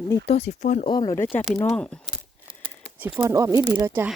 มันนี่ตัวสีฟ้อนอ้อมแล้วเด้อจ้าพี่น้องสีฟ้อนอ้อมอีดีแล้วจ้า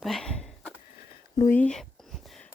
ไป ลุย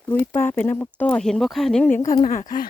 ลุยป้าไปน้ำกับต่อเห็นบ่ค่ะเลี้ยงเลี้ยงข้างหน้าค่ะ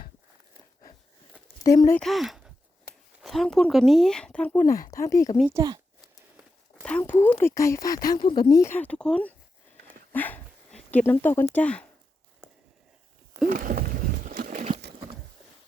เต็มเลยค่ะ ทางพุ่นกับมี ทางพุ่นน่ะ ทางพี่กับมีจ้าทางพุ่นไกลๆฝากทางพุ่นกับมีค่ะ ทุกคนมาเก็บน้ำตกกันจ้า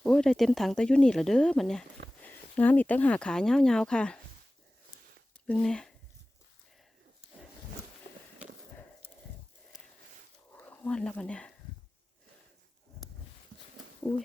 โอ้ยได้เต็มถังแต่ยุนี่ละเด้อมันเนี่ย งามอีกตั้งหาขาเงาวๆค่ะเบิ่งเนี่ยวันแล้วมันเนี่ยอุ้ย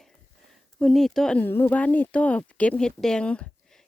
มือนี่ต้นมือบ้านนี่ต้นเก็บเห็ดแดง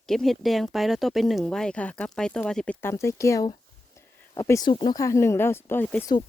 เก็บเห็ดแดงไปแล้วต้นไปหนึ่งไว้ค่ะ กลับไปต้นว่าสิไปตำใส่แก้ว เอาไปสุกเนาะค่ะหนึ่งแล้วต้นสิไปสุก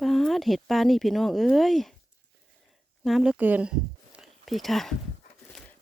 ปลาเห็ดปลานี่พี่น้องเอ้ยงามเหลือเกิน พี่ค่ะ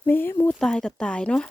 ม่มูตายกับตายเนาะ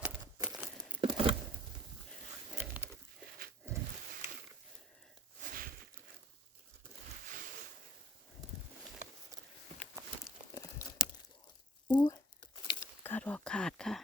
อู้ขาดออกขาดค่ะ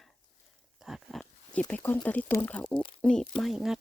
ขาดค่ะหยิบไปก้นตะที่ต้นค่ะอู้นี่ไม่งัด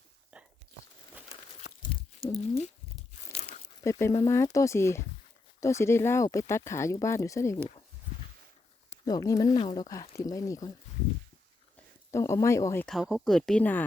อืมไปไปมามาตัวสีตัวสีได้เล่าไปตัดขาอยู่บ้านอยู่ซะเลยบุ ดอกนี่มันเน่าแล้วค่ะทิ้งไว้นี่ก่อน ต้องเอาไม้ออกให้เขาเขาเกิดปีหนา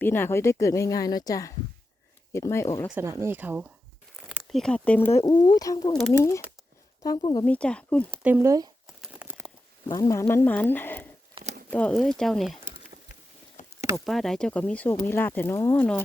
ปีหนาเขาจะได้เกิดง่ายๆเนาะจ้ะเห็ดไม้ออกลักษณะนี้เขา พี่ค่ะเต็มเลยอู้ยทางพุ่นกับมีทางพุ่นกับมีจ้ะพุ่นเต็มเลยหมันหมันหมันหมันต่อเอ้ยเจ้าเนี่ยเขาป้าได้เจ้าก็มีโชคมีลาภแต่เนาะเนาะ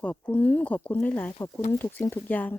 ขอบคุณขอบคุณหลายๆขอบคุณทุกสิ่งทุกอย่าง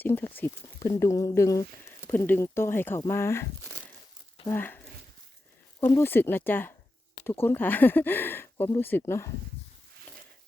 สิ่งศักดิ์สิทธิ์เพิ่นดึงดึง เพิ่นดึงโตะให้เขามาว่าความรู้สึกนะจ๊ะทุกคนค่ะ ความรู้สึกเนาะ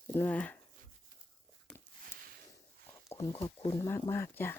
เป็นว่า ขอบคุณขอบคุณมากมากจ้ะ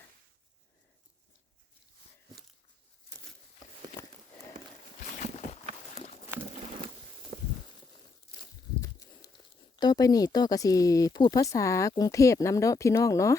ต่อไปนี่ต่อก็สิพูดภาษากรุงเทพนำเนาะพี่น้องเนาะ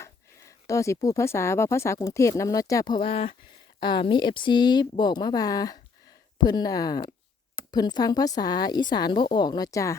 ต่อสิพูดภาษาว่าภาษากรุงเทพนำเนาะจ้ะเพราะว่า อ่ามีเอฟซีบอกมาว่าเพิ่นอ่าเพิ่นฟังภาษาอีสานบ่ออกเนาะจ้ะ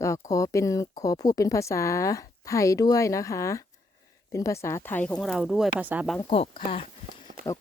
ก็ขอเป็นขอพูดเป็นภาษาไทยด้วยนะคะ เป็นภาษาไทยของเราด้วยภาษาบางกอกค่ะแล้ว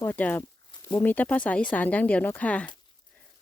ก็จะบ่มีแต่ภาษาอีสานอย่างเดียวเนาะค่ะ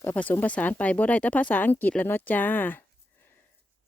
ก็ผสมผสานไปบ่ได้แต่ภาษาอังกฤษแล้วเนาะจ้า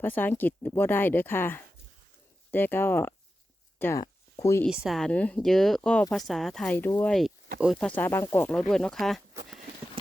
ภาษาอังกฤษบ่ได้เด้อค่ะ แต่ก็จะ คุยอีสาน เยอะก็ภาษาไทยด้วย โอ้ยภาษาบางกอกเราด้วยเนาะค่ะ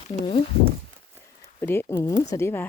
อืมสวัสดีอืมสวัสดีบ่า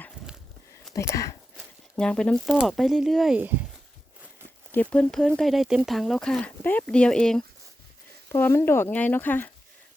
ไปค่ะยางไปน้ำต่อไปเรื่อยๆ เก็บเพื่อนๆใกล้ได้เต็มถังแล้วค่ะ แป๊บเดียวเอง เพราะว่ามันดอกใหญ่เนาะค่ะ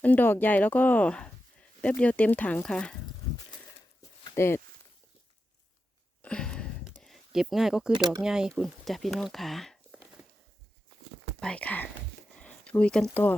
มันดอกใหญ่แล้วก็ แป๊บเดียวเต็มถังค่ะ แต่เก็บง่ายก็คือดอกใหญ่คุณจ้ะพี่น้องค่ะ ไปค่ะ ลุยกันต่อ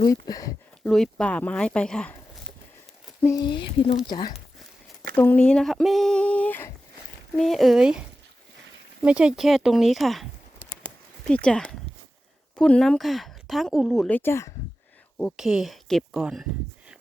ลุย ลุยป่าไม้ไปค่ะแม่พี่น้องจ๋า ตรงนี้นะคะแม่แม่เอ๋ย ไม่ใช่แค่ตรงนี้ค่ะ พี่จ๋าพุ่นน้ำค่ะทางอูหลูดเลยจ้ะ โอเค เก็บก่อน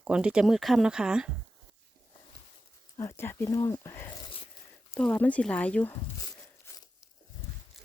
ก่อนที่จะมืดค่ำนะคะ เอาจ้ะพี่น้อง ตัวว่ามันสิหลายอยู่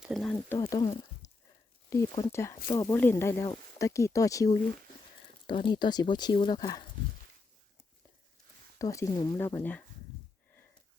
ฉะนั้นตัวต้อง รีบคนจ้ะตัวบ่เล่นได้แล้ว ตะกี้ตัวชิวอยู่ ตอนนี้ตัวสีบชิวแล้วค่ะตัวสีหนุ่มแล้วแบบเนี้ย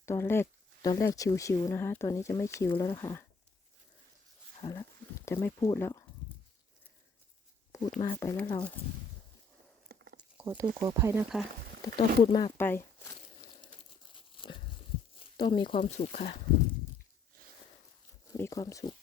ตอนแรกตอนแรกชิวๆนะคะ ตอนนี้จะไม่ชิวแล้วนะคะเอาละจะไม่พูดแล้ว พูดมากไปแล้วเรา ขอโทษขออภัยนะคะแต่ต้องพูดมากไป ต้องมีความสุขค่ะ มีความสุข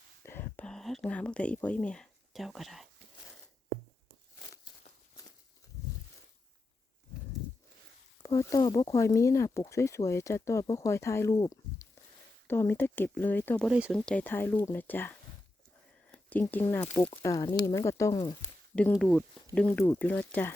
ปลาดงามตั้งแต่อีพ่ออีเมียเจ้าก็ได้พอต่อบ่คอยมีหน้าปกสวยๆจะต่อบ่คอยถ่ายรูปต่อมีแต่เก็บเลยต่อบ่ได้สนใจถ่ายรูปนะจ๊ะจริงๆหน้าปกอ่านี่มันก็ต้องดึงดูด ดึงดูดอยู่แล้วจ้ะ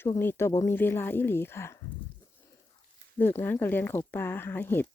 ช่วงนี้ต่อบ่มีเวลาอีหลีค่ะเลิกงานก็เรียนเขาปลาหาเห็ด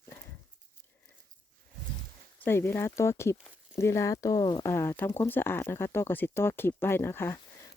ใส่เวลาต่อคลิป เวลาต่ออ่าทำความสะอาดนะคะต่อกสิต่อคลิปไว้นะคะ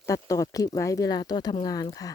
ตัดต่อคลิปไว้เวลาต่อทำงานค่ะ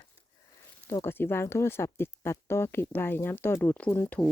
ตัวก็สิวางโทรศัพท์ติดตัดต่อคลิปไว้ย้ำตัวดูดฝุ่นถู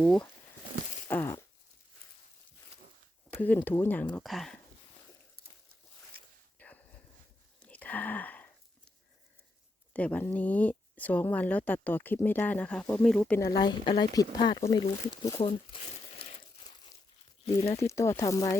พื้นถูอย่างเนาะค่ะนี่ค่ะ แต่วันนี้สองวันแล้วตัดต่อคลิปไม่ได้นะคะ เพราะไม่รู้เป็นอะไรอะไรผิดพลาดก็ไม่รู้ทุกคน ดีนะที่ต่อทำไว้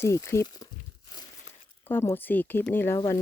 สี่คลิป ก็หมดสี่คลิปนี่แล้ววัน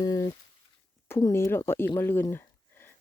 พรุ่งนี้เราก็อีกมาลืน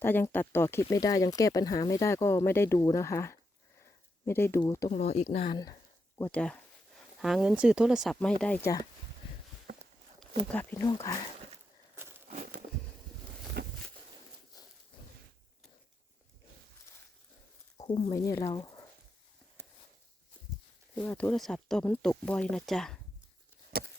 ถ้ายังตัดต่อคลิปไม่ได้ยังแก้ปัญหาไม่ได้ก็ไม่ได้ดูนะคะ ไม่ได้ดูต้องรออีกนาน กว่าจะหาเงินซื้อโทรศัพท์ไม่ได้จ้ะดูค่ะพี่น้องค่ะคุ้มไหมเนี่ยเรา คือว่าโทรศัพท์ตัวมันตกบ่อยนะจ๊ะ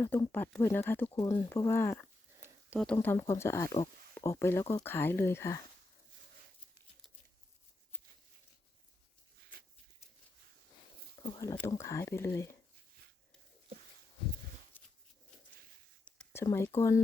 ต้องต้องปัดด้วยนะคะทุกคน เพราะว่าตัวต้องทำความสะอาดออกออกไปแล้วก็ขายเลยค่ะ เพราะว่าเราต้องขายไปเลย สมัยก่อน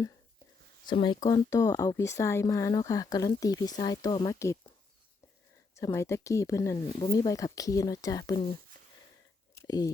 สมัยก่อนต่อเอาพีไซายมาเนาะค่ะการันตีพีไซายต่อมาเก็บ สมัยตะกี้เพิ่นนั่นบ่มีใบขับขี่เนาะจ้ะเพิ่อนเอี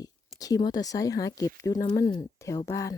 ขี่มอเตอร์ไซค์หาเก็บอยู่น้ำมันแถวบ้าน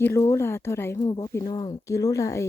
กิโลละเท่าไร่ฮู้บ่พี่น้อง กิโลละไอ้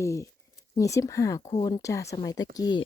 ยี่สิบห้าโคนจ้ะสมัยตะกี้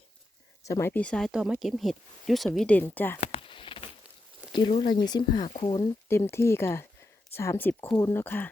สมัยพี่ชายต่อมาเก็บเห็ดยุสวีเดนจ้ะกิโลละยี่สิบห้าโคนเต็มที่กะสามสิบโคนแล้วค่ะ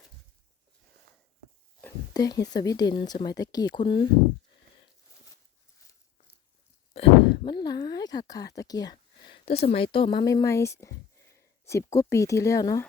แต่เห็ดสวีเดนสมัยตะกี้คนเอ่อมันหลายค่ะค่ะตะเกียแต่สมัยต่อมาใหม่ๆ สิบกว่าปีที่แล้วเนาะ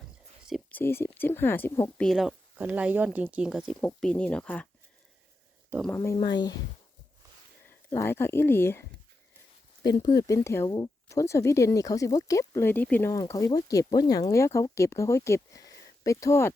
สิบสี่สิบสิบห้าสิบหกปีแล้วกันไล่ย้อนจริง ๆก็สิบหกปีนี่เนาะค่ะ ต่อมาใหม่ๆหลายคักอีหลี เป็นพืชเป็นแถวพ้นสวีเดนนี่เขาสิบ่เก็บเลยดิพี่น้อง เขาสิบ่เก็บบ่หยังแล้วเขาเก็บเขาค่อยเก็บไปทอด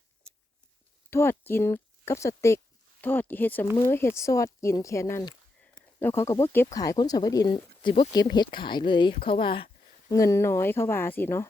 ทอดกินกับสเต็กทอดเห็ดเสมอเห็ดซอสกินแค่นั้นแล้วเขาก็บ่เก็บขายคนสวีเดนสิบ่เก็บเห็ดขายเลย เขาว่าเงินน้อยเขาว่าสิเนาะ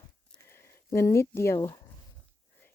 เงินนิดเดียว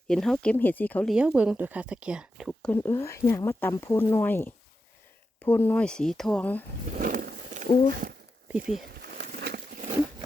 เห็นเขาเก็บเห็ดสิเขาเลี้ยวเบิงตัวค่ะตะเกียถูกเกินเอ้ยอย่างมาตำโพนน้อยโพนน้อยสีทองอู้พี่พี่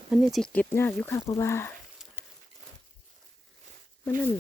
อันนี้สิเก็บยากอยู่ค่ะเพราะว่ามันนั่น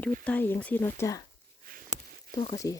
อยู่ใต้ยังสิเนาะจ้ะตัวก็สิ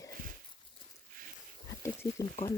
หัดเด็กสิขึ้นก้อน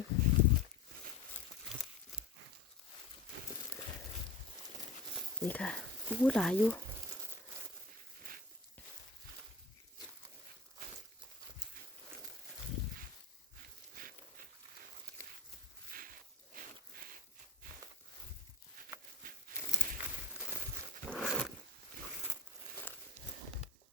นี่ค่ะอู้หลายอยู่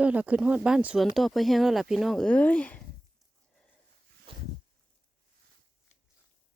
ตัวเราขึ้นฮอดบ้านสวนตัวไปแห้งแล้วล่ะพี่น้องเอ้ย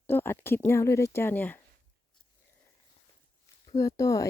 ตัวอัดคลิปยาวเลยได้จ้าเนี่ย เพื่อตัวไอ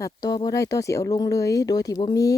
ตัดตัวบ่ได้ตัวสิเอาลงเลย โดยที่บ่มี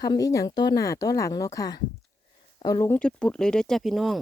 คำอีหยังต่อหน้าต่อหลังเนาะค่ะ เอาลงจุดปุดเลยเด้อจ้าพี่น้อง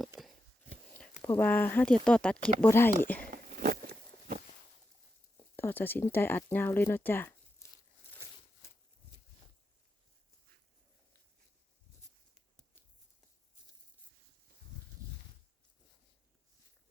เพราะว่าห้าเทียต่อตัดคลิปบ่ได้ต่อจะสินใจอัดยาวเลยเนาะจ้า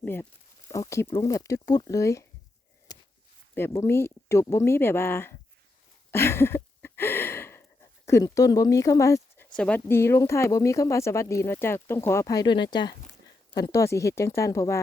แบบเอาคลิปลงแบบจุดปุดเลย แบบบ่มีจบบ่มีแบบว่าขึ้นต้นบ่มีเข้ามาสวัสดีลงท้ายบ่มีเข้ามาสวัสดีเนาะจ้ะต้องขออภัยด้วยนะจ๊ะขันต่อสีเห็ดจังจันเพราะว่า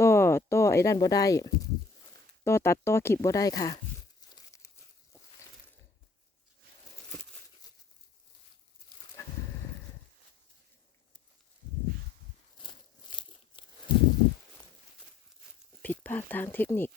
ต่อต่อไอ้ด้านบ่ได้ต่อตัดต่อคลิปบ่ได้ค่ะ ผิดพลาดทางเทคนิค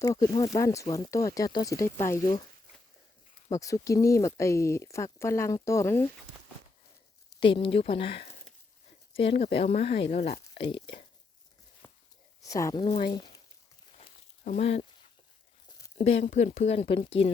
ตัวขึ้นฮอดบ้านสวนตัวจ้าตัวสิได้ไปอยู่บักซุกินี่บักไอ้ฝักฝรั่งตัวมัน เต็มอยู่พะนะแฟนก็ไปเอามาให้แล้วล่ะไอ้สามหน่วย เอามาแบ่งเพื่อนเพื่อนเพิ่อนกิน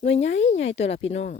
หน่วยใหญ่ใหญ่ตัวละพี่น้อง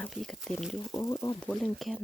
ทางพี่ก็เต็มอยู่ โอ้ยอ้อมพ้นเล่นแค้น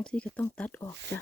จังซี่ก็ต้องตัดออกจ้ะ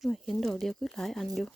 โอ้ยเห็นดอกเดียวคือหลายอันอยู่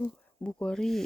โอ้บลูเบอ รี่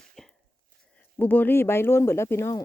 บูเบอรี่ใบล้วนเบิดแล้วพี่น้อง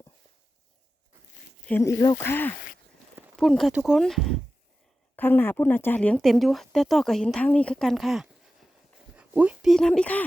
เห็นอีกแล้วค่ะพุ่นค่ะทุกคน ข้างหน้าพุ่นอาจารย์เหลียงเต็มอยู่ แต่ต่อก็เห็นทางนี้คือกันค่ะ อุ้ยพี่น้ำอีกค่ะ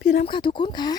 พี่น้ำค่ะทุกคนค่ะ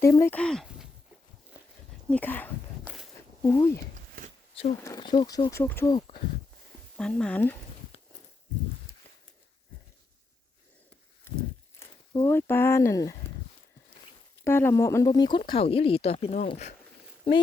เต็มเลยค่ะ นี่ค่ะ อุ้ยโชคโชคโชคโชคโชคหมันหมันโอ้ยปลานั่น ปลาละเมาะมันบ่มีคนเข่าอีหลีตัวพี่น้องมี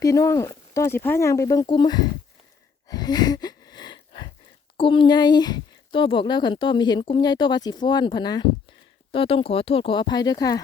พี่น้องต่อสิพายางไปเบิ่งกลุ่มกลุ่มใหญ่ตัวบอกแล้วขันตัวมีเห็นกลุ่มใหญ่ตัวว่าสิฟ้อนพะนะตัวต้องขอโทษขออภัยด้วยค่ะ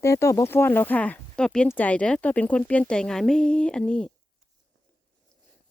แต่ตัวบ่ฟ้อนแล้วค่ะตัวเปลี่ยนใจเด้อตัวเป็นคนเปลี่ยนใจง่ายไม่อันนี้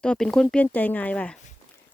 ตัวเป็นคนเปลี่ยนใจง่ายว่ะ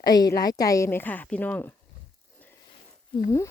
ไอ้หลายใจไหมค่ะ พี่น้องอือ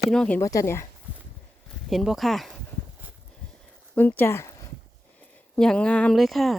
พี่น้องเห็นบ่จ้ะเนี่ย เห็นบ่ค่ะเบิ่งจ้ะอย่างงามเลยค่ะ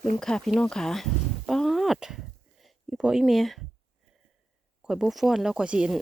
เบิ่งค่ะพี่น้องค่ะปาดอีพ่ออีเมียข่อยโบฟ้อนแล้วข่อยสิเอ็น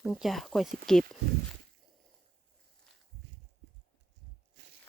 เบิ่งจ้ะข่อยสิเก็บ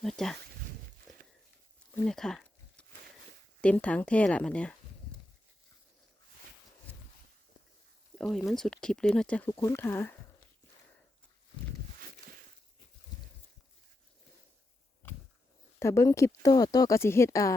แล้วจ้ะเบิ่งเลยค่ะ เต็มถังแท้ละมันเนี่ย โอ้ยมันสุดคลิปเลยนะจ้ะทุกคนค่ะถ้าเบิ้งคลิปต่อต่อก็สิเฮ็ดอ่า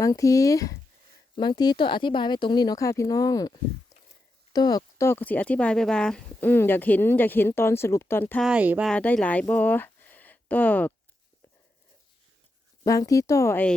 บางที บางทีต่ออธิบายไว้ตรงนี้เนาะค่ะพี่น้องต่อต่อก็สิอธิบายไปว่า อืมอยากเห็นอยากเห็นตอนสรุปตอนท้ายว่าได้หลายบ่ต่อบางทีต่อไอ้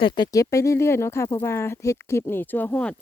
กะกะเก็บไปเรื่อยๆเนาะค่ะเพราะว่าเฮ็ดคลิปนี่ชั่วฮอด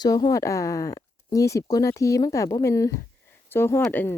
ชั่วฮอดอ่า ยี่สิบกว่านาทีมันก็บ่แม่นชั่วฮอดอัน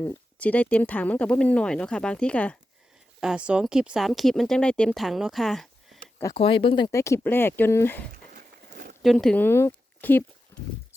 สิได้เต็มถังมันก็บ่เป็นหน่อยเนาะค่ะ บางทีก็อ่าสองคลิปสามคลิปมันจังได้เต็มถังเนาะค่ะก็ขอให้เบิ่งตั้งแต่คลิปแรกจน จนถึงคลิป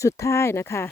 สุดท้ายนะคะ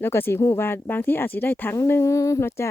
แล้วก็สีหูว่าบางที่อาจสิได้ถังหนึ่งเนาะจ้ะ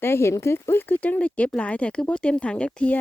แต่เห็นคืออุ้ยคือจังได้เก็บหลายแต่คือบ่เต็มถังยักเทีย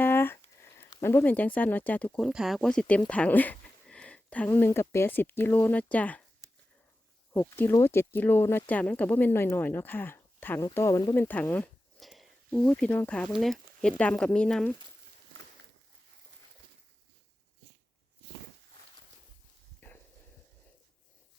มันบ่เป็นจังสั้นเนาะจ้ะทุกคนค่ะก็สิเต็มถังถังหนึ่งกับแปดสิบกิโลเนาะจ้ะ หกกิโลเจ็ดกิโลนะจ้ะมันก็บ่เป็นหน่อยๆเนาะค่ะ ถังต่อมันบ่เป็นถังอู้ยพี่น้องขาพวกเนี้ยเห็ดดำกับมีน้ำ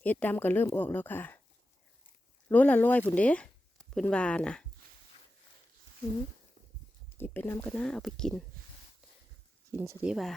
เห็ดดำก็เริ่มออกแล้วค่ะโลละร้อยผุนเด้ผุนวานะอืมหยิบไปน้ำกันนะเอาไปกิน กินสดีว่า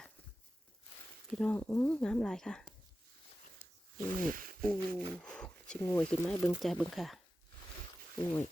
พี่น้อง อื้อน้ำลายค่ะนี่อู้ ชิงวยขึ้นไหมาเบิ้งจ้าเบิ้งค่ะงวย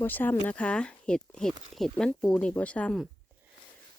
บ่ซ้ำนะคะ เห็ดเห็ดเห็ดมันปูนี่บ่ซ้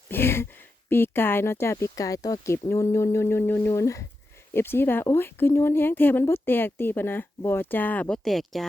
ำปีกายเนาะจ้าปีกายต่อเก็บโยนโยนโยนโยนโยนโยนเอฟซีว่าโอ้ยคือโยนแห้งแทมันบ่แตกตีปะนะบ่จ้าบ่แตกจ้า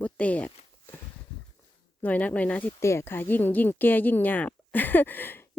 บ่แตก หน่อยนักหน่อยนะที่แตกค่ะ ยิ่งยิ่งแก่ยิ่งหยาบ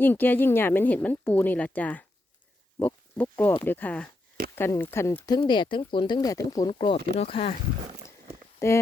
ยิ่งแก่ยิ่งหยาบเป็นเห็ดมันปูนี่ล่ะจ้าบกบกกรอบเด้อค่ะ กันคันทั้งแดดทั้งฝนทั้งแดดทั้งฝนกรอบอยู่เนาะค่ะ แต่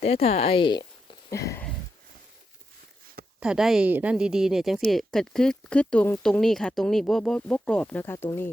แต่ถ้าไอถ้าได้นั่นดีๆเนี่ยจังสิก็คือคือตรงตรงนี้ค่ะ ตรงนี้บ่บ่บ่กรอบนะคะ ตรงนี้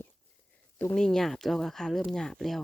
ตรงนี้หยาบแล้วค่ะ เริ่มหยาบแล้ว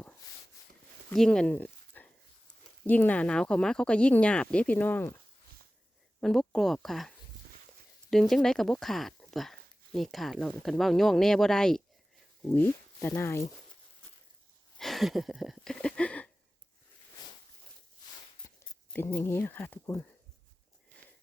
ยิ่งอัน ยิ่งหนาหนาวเขามาเขาก็ยิ่งหยาบเด้พี่น้อง มันบกกรอบค่ะ ดึงจังได้กับบกขาดว่ะนี่ขาดเราคันว่าย่องแน่บ่ได้หุย ตานาย เป็นอย่างนี้ค่ะทุกคน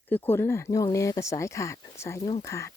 คือคนล่ะ ย่องแน่กับสายขาด สายย่องขาด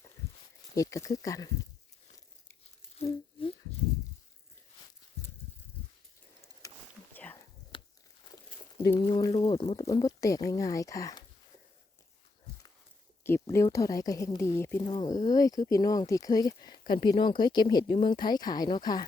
เหตุก็คือกันดึงโยนโลดมดมันบดแตกง่ายๆค่ะ ก็บเร็วเท่าไรก็เฮงดี พี่น้องเอ้ยคือพี่น้องที่เคยกันพี่น้องเคยเก็บเห็ดอยู่เมืองไทยขายเนาะค่ะ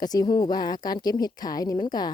กะสิฮู้ว่าการเก็บเห็ดขายนี่มันกะ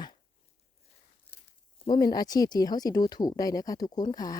ว่าเป็นอาชีพที่เขาสิดูถูกได้นะคะ ทุกคนค่ะ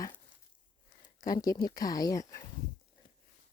การเก็บเห็ดขายอะ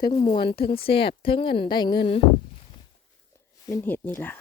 ทั้งมวนทั้งแซบทั้งเงินได้เงินเป็นเห็ดนี่ล่ะ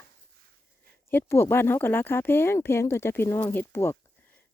เห็ดปวกบ้านเขากับราคาแพงแพงตัวจะพี่น้องเห็ดปวก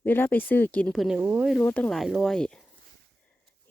เวลาไปซื้อกินเพิ่อนเนี่ยโอ้ยโลตั้งหลายร้อย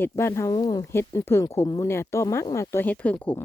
ห็ดบ้านเฮาเห็ดเพิงขมมูเนี่ยตัวมากมากตัวเห็ดเพิงขม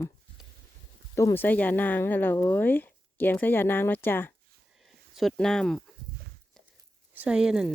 ต้มใส่ยานางแล้วล่ะเอ้ยแกงใส่ยานางเนาะจ้ะสดน้ำใส่นั่น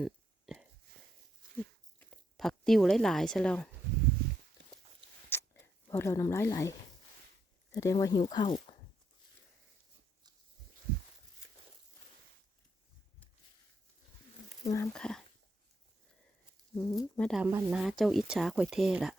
ผักติ้วหลายๆซะแล้วพอเราน้ำลายไหลแสดงว่าหิวข้าวงามค่ะ มมาดามบ้านนาเจ้าอิจฉาข่อยเท่ละ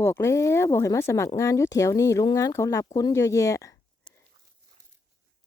บอกแล้วบอกให้มาสมัครงานยู่แถวนี้โรงงานเขารับคนเยอะแยะ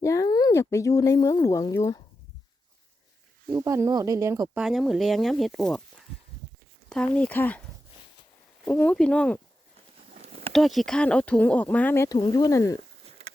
ยังอยากไปอยู่ในเมืองหลวงอยู่ อยู่บ้านนอกได้เลี้ยงเขาปลาย้ำมือแรงย้ำเห็ดออก ทางนี้ค่ะ โอ้โหพี่น้อง ตัวขี้ข้านเอาถุงออกมาแม่ถุงยู่นั่น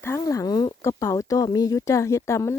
ทางหลังกระเป๋าตัวมียู่จ้ะเห็ดตามมัน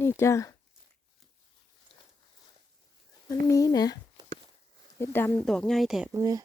นี่จ้ะ มันมีไหมเห็ดดำดอกใหญ่แถบเลย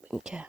เป็นแค่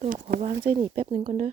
ตัวขอวางใจหนีแป๊บหนึ่งก่อนเด้อ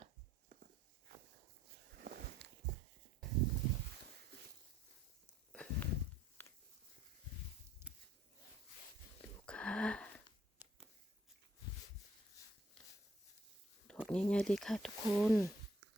อกใหญ่ๆดีค่ะทุกคน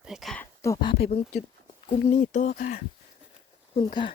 ไปค่ะ ต่อพาไปเบิ้งจุดกลุ่มนี้ต่อค่ะ คุณค่ะ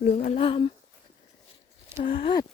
เหลืองอลามปาด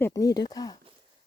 แบบนี้เด้อค่ะ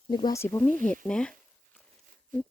นึกว่าสิบ่มีเห็ดแหม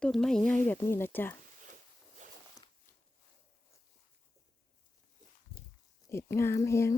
ต้นไม้ง่ายแบบนี้นะจ๊ะเห็ดงามแฮง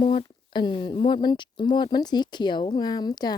มอดอันมอดมันมอดมันสีเขียวงามจ้ะ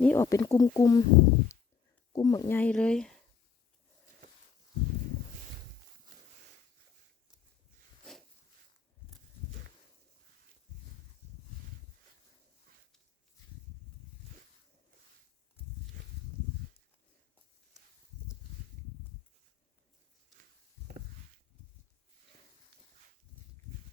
นี่ออกเป็นกลุ่มๆกลุ่มหมักใหญ่เลย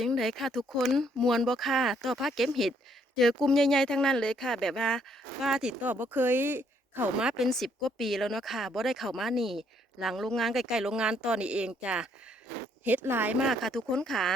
ยังไงค่ะทุกคนมวนบ่ค่ะต่อผ้าเก็บเห็ด เจอกลุ่มใหญ่ๆทั้งนั้นเลยค่ะ แบบว่าว่าติดต่อบ่เคยเข้ามาเป็นสิบกว่าปีแล้วเนาะค่ะบ่ได้เข้ามานี่ หลังโรงงานใกล้ๆโรงงานตอนนี้เองจ้ะเห็ดหลายมากค่ะทุกคนค่ะ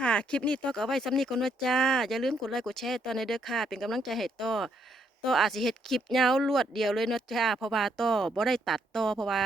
ค่ะ คลิปนี้ต่อก็เอาไว้ซ้ำนี้ก่อนว่าจ้า อย่าลืมกดไลค์กดแชร์ต่อในเด้อค่ะ เป็นกำลังใจให้ต่อต่ออาจสิเฮ็ดคลิปยาวรวดเดียวเลยเนาะจ้าเพราะว่าต่อบ่ได้ตัดต่อเพราะว่า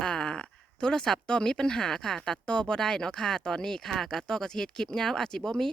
อ่า โทรศัพท์ต่อมีปัญหาค่ะ ตัดต่อบ่ได้เนาะค่ะ ตอนนี้ค่ะก็ต่อก็สิเฮ็ดคลิปยาวอาจสิบ่มี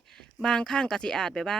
บางข้างก็สิอาจแบบว่า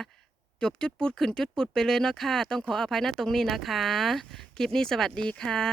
จบจุดปุดขึ้นจุดปุดไปเลยเนาะค่ะ ต้องขออภัยนะตรงนี้นะคะ คลิปนี้สวัสดีค่ะ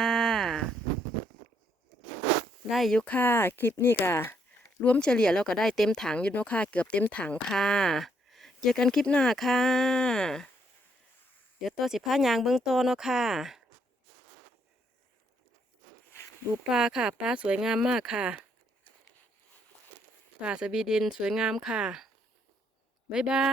ได้อยู่ค่ะคลิปนี้ก็รวมเฉลี่ยแล้วก็ได้เต็มถังอยู่เนาะค่ะ เกือบเต็มถังค่ะ เจอกันคลิปหน้าค่ะ เดี๋ยวต่อสิพายางเบื้องต้นเนาะค่ะ ดูปลาค่ะ ปลาสวยงามมากค่ะ ปลาสวีเดนสวยงามค่ะ บ๊ายบา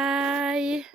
ย